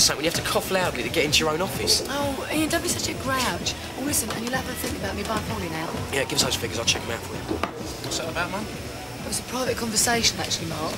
or something when you have to cough loudly to get into your own office? Oh, Ian, don't be such a grouch. Oh, listen, and you'll have a think about me by morning now. Yeah, give us those figures. I'll check them out for you. What's that about, Mum? It was a private conversation, actually, Mark.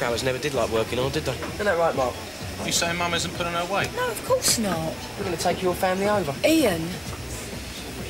Fellas never did like working hard, did they? Isn't that right, Mark? You saying Mum isn't putting her weight? No, of course not. We're going to take your family over. Ian,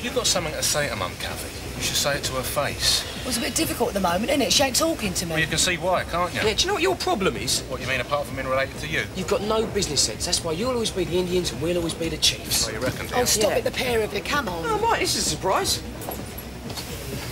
You've got something to say to Mum, Kathy. You should say it to her face. It was a bit difficult at the moment, isn't it? She ain't talking to me. Well, me. you can see why, can't you? Yeah, do you know what your problem is? What you mean, apart from being related to you? You've got no business sense. That's why you'll always be the Indians and we'll always be the Chiefs. Well, you reckon, Oh, stop Yeah. it, the pair of you. Come on. Oh, right, this is a surprise.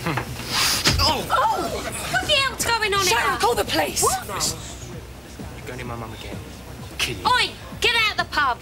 Hmm. Oh. oh, what the hell's going on Sharon, here? call the police. What? You're going to my mum again. Kill you. Oi, get out of the pub.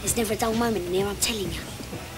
There's never a dull moment in here, I'm telling you.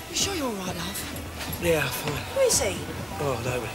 You sure you're all right, love? Yeah, fine. Where is he? Oh, nobody.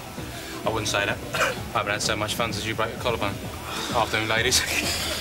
I wouldn't say that. I haven't had so much fun since you broke your collarbone. Afternoon, ladies.